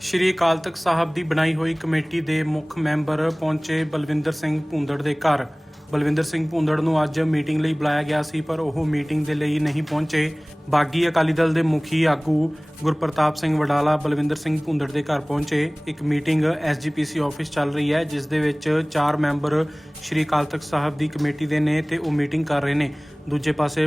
ਸ਼੍ਰੀ ਅਕਾਲ ਤਖਤ ਸਾਹਿਬ ਦੀ ਬਣਾਈ ਹੋਈ ਕਮੇਟੀ ਦੇ ਮੁੱਖ ਮੈਂਬਰ ਪਹੁੰਚੇ ਬਲਵਿੰਦਰ ਸਿੰਘ ਭੁੰਦੜ ਦੇ ਘਰ। ਬਲਵਿੰਦਰ ਸਿੰਘ ਭੁੰਦੜ ਨੂੰ ਅੱਜ ਮੀਟਿੰਗ ਲਈ ਬੁਲਾਇਆ ਗਿਆ ਸੀ, ਪਰ ਉਹ ਮੀਟਿੰਗ ਦੇ ਲਈ ਨਹੀਂ ਪਹੁੰਚੇ। ਬਾਗੀ ਅਕਾਲੀ ਦਲ ਦੇ ਮੁਖੀ ਆਗੂ ਗੁਰਪ੍ਰਤਾਪ ਸਿੰਘ ਵਡਾਲਾ ਬਲਵਿੰਦਰ ਸਿੰਘ ਭੁੰਦੜ ਦੇ ਘਰ ਪਹੁੰਚੇ। ਇੱਕ ਮੀਟਿੰਗ ਐਸਜੀਪੀਸੀ ਆਫਿਸ ਚੱਲ ਰਹੀ ਹੈ, ਜਿਸ ਦੇ ਵਿੱਚ ਚਾਰ ਮੈਂਬਰ ਸ਼੍ਰੀ ਅਕਾਲ ਤਖਤ ਸਾਹਿਬ ਦੀ ਕਮੇਟੀ ਦੇ ਨੇ ਤੇ ਉਹ ਮੀਟਿੰਗ ਕਰ ਰਹੇ ਨੇ। ਦੂਜੇ ਪਾਸੇ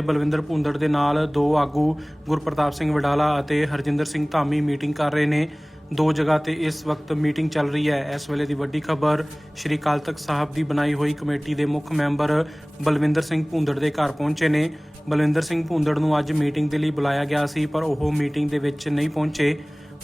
ਬਲਵਿੰਦਰ ਭੁੰਦੜ ਦੇ ਨਾਲ ਦੋ ਆਗੂ ਗੁਰਪ੍ਰਤਾਪ ਸਿੰਘ ਵਡਾਲਾ ਅਤੇ ਹਰਜਿੰਦਰ ਸਿੰਘ ਧਾਮੀ ਮੀਟਿੰਗ ਕਰ ਰਹੇ ਨੇ। ਦੋ ਜਗ੍ਹਾ ਤੇ ਇਸ ਵਕਤ ਮੀਟਿੰਗ ਚੱਲ ਰਹੀ ਹੈ। ਇਸ ਵੇਲੇ ਦੀ ਵੱਡੀ ਖਬਰ ਸ਼੍ਰੀ ਅਕਾਲ ਤਖਤ ਸਾਹਿਬ ਦੀ ਬਣਾਈ ਹੋਈ ਕਮੇਟੀ ਦੇ ਮੁੱਖ ਮੈਂਬਰ ਬਲਵਿੰਦਰ ਸਿੰਘ ਭੁੰਦੜ ਦੇ ਘਰ ਪਹੁੰਚੇ ਨੇ। ਬਲਵਿੰਦਰ ਸਿੰਘ ਭੁੰਦੜ ਨੂੰ ਅੱਜ ਮੀਟਿੰਗ ਦੇ ਲਈ ਬੁਲਾਇਆ ਗਿਆ ਸੀ, ਪਰ ਉਹ ਮੀਟਿੰਗ ਦੇ ਵਿੱਚ ਨਹੀਂ ਪਹੁੰਚੇ।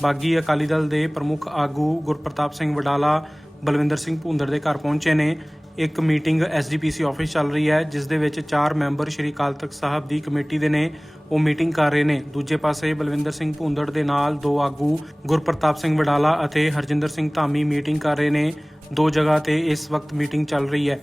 ਬਾਗੀ ਅਕਾਲੀ ਦਲ ਦੇ ਪ੍ਰਮੁੱਖ ਆਗੂ ਗੁਰਪ੍ਰਤਾਪ ਸਿੰਘ ਵਡਾਲਾ, ਬਲਵਿੰਦਰ ਸਿੰਘ ਭੁੰਦੜ ਦੇ ਘਰ ਪਹੁੰਚੇ ਨੇ। ਇੱਕ ਮੀਟਿੰਗ ਐਸਜੀਪੀਸੀ ਆਫਿਸ ਚੱਲ ਰਹੀ ਹੈ, ਜਿਸ ਦੇ ਵਿੱਚ ਚਾਰ ਮੈਂਬਰ ਸ਼੍ਰੀ ਅਕਾਲ ਤਖਤ ਸਾਹਿਬ ਦੀ ਕਮੇਟੀ ਦੇ ਨੇ। ਉਹ ਮੀਟਿੰਗ ਕਰ ਰਹੇ ਨੇ। ਦੂਜੇ ਪਾਸੇ ਬਲਵਿੰਦਰ ਸਿੰਘ ਭੁੰਦੜ ਦੇ ਨਾਲ ਦੋ ਆਗੂ, ਗੁਰਪ੍ਰਤਾਪ ਸਿੰਘ ਵਡਾਲਾ ਅਤੇ ਹਰਜਿੰਦਰ ਸਿੰਘ ਧਾਮੀ ਮੀਟਿੰਗ ਕਰ ਰਹੇ ਨੇ। ਦੋ ਜਗ੍ਹਾ ਤੇ ਇਸ ਵਕਤ ਮੀਟਿੰਗ ਚੱਲ ਰਹੀ ਹੈ।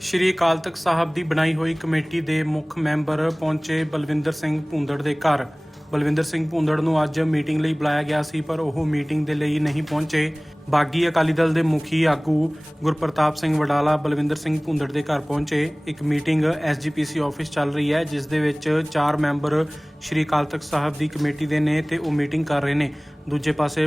ਸ਼੍ਰੀ ਅਕਾਲ ਤਖਤ ਸਾਹਿਬ ਦੀ ਬਣਾਈ ਹੋਈ ਕਮੇਟੀ ਦੇ ਮੁੱਖ ਮੈਂਬਰ ਪਹੁੰਚੇ ਬਲਵਿੰਦਰ ਸਿੰਘ ਭੁੰਦੜ ਦੇ ਘਰ। ਬਲਵਿੰਦਰ ਸਿੰਘ ਭੁੰਦੜ ਨੂੰ ਅੱਜ ਮੀਟਿੰਗ ਲਈ ਬੁਲਾਇਆ ਗਿਆ ਸੀ, ਪਰ ਉਹ ਮੀਟਿੰਗ ਦੇ ਲਈ ਨਹੀਂ ਪਹੁੰਚੇ। ਬਾਗੀ ਅਕਾਲੀ ਦਲ ਦੇ ਮੁਖੀ ਆਗੂ ਗੁਰਪ੍ਰਤਾਪ ਸਿੰਘ ਵਡਾਲਾ ਬਲਵਿੰਦਰ ਸਿੰਘ ਭੁੰਦੜ ਦੇ ਘਰ ਪਹੁੰਚੇ। ਇੱਕ ਮੀਟਿੰਗ ਐਸਜੀਪੀਸੀ ਆਫਿਸ ਚੱਲ ਰਹੀ ਹੈ, ਜਿਸ ਦੇ ਵਿੱਚ ਚਾਰ ਮੈਂਬਰ ਸ਼੍ਰੀ ਅਕਾਲ ਤਖਤ ਸਾਹਿਬ ਦੀ ਕਮੇਟੀ ਦੇ ਨੇ ਤੇ ਉਹ ਮੀਟਿੰਗ ਕਰ ਰਹੇ ਨੇ। ਦੂਜੇ ਪਾਸੇ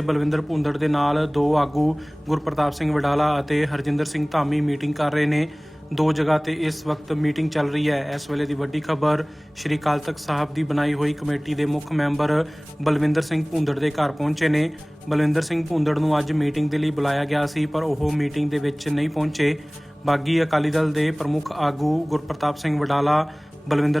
ਬਲਵਿੰਦਰ ਭੁੰਦੜ ਦੇ ਨਾਲ ਦੋ ਆਗੂ ਗੁਰਪ੍ਰਤਾਪ ਸਿੰਘ ਵਡਾਲਾ ਅਤੇ ਹਰਜਿੰਦਰ ਸਿੰਘ ਧਾਮੀ ਮੀਟਿੰਗ ਕਰ ਰਹੇ ਨੇ। ਦੋ ਜਗ੍ਹਾ ਤੇ ਇਸ ਵਕਤ ਮੀਟਿੰਗ ਚੱਲ ਰਹੀ ਹੈ। ਇਸ ਵੇਲੇ ਦੀ ਵੱਡੀ ਖਬਰ ਸ਼੍ਰੀ ਅਕਾਲ ਤਖਤ ਸਾਹਿਬ ਦੀ ਬਣਾਈ ਹੋਈ ਕਮੇਟੀ ਦੇ ਮੁੱਖ ਮੈਂਬਰ ਬਲਵਿੰਦਰ ਸਿੰਘ ਭੁੰਦੜ ਦੇ ਘਰ ਪਹੁੰਚੇ ਨੇ। ਬਲਵਿੰਦਰ ਸਿੰਘ ਭੁੰਦੜ ਨੂੰ ਅੱਜ ਮੀਟਿੰਗ ਦੇ ਲਈ ਬੁਲਾਇਆ ਗਿਆ ਸੀ, ਪਰ ਉਹ ਮੀਟਿੰਗ ਦੇ ਵਿੱਚ ਨਹੀਂ ਪਹੁੰਚੇ। ਬਾਗੀ ਅਕਾਲੀ ਦਲ ਦੇ ਪ੍ਰਮੁੱਖ ਆਗੂ ਗੁਰਪ੍ਰਤਾਪ ਸਿੰਘ ਵਡਾਲਾ, ਬਲਵਿੰਦਰ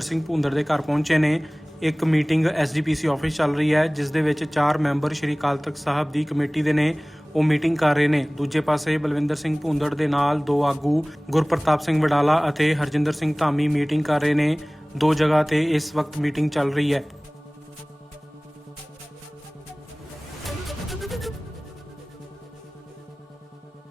ਸਿੰਘ ਭੁੰਦੜ ਦੇ ਘਰ ਪਹੁੰਚੇ ਨੇ। ਇੱਕ ਮੀਟਿੰਗ ਐਸਜੀਪੀਸੀ ਆਫਿਸ ਚੱਲ ਰਹੀ ਹੈ, ਜਿਸ ਦੇ ਵਿੱਚ ਚਾਰ ਮੈਂਬਰ ਸ਼੍ਰੀ ਅਕਾਲ ਤਖਤ ਸਾਹਿਬ ਦੀ ਕਮੇਟੀ ਦੇ ਨੇ। ਉਹ ਮੀਟਿੰਗ ਕਰ ਰਹੇ ਨੇ ਦੂਜੇ ਪਾਸੇ ਬਲਵਿੰਦਰ ਸਿੰਘ ਭੁੰਦੜ ਦੇ ਨਾਲ ਦੋ ਆਗੂ, ਗੁਰਪ੍ਰਤਾਪ ਸਿੰਘ ਵਡਾਲਾ ਅਤੇ ਹਰਜਿੰਦਰ ਸਿੰਘ ਧਾਮੀ ਮੀਟਿੰਗ ਕਰ ਰਹੇ ਨੇ ਦੋ ਜਗ੍ਹਾ ਤੇ ਇਸ ਵਕਤ ਮੀਟਿੰਗ ਚੱਲ ਰਹੀ ਹੈ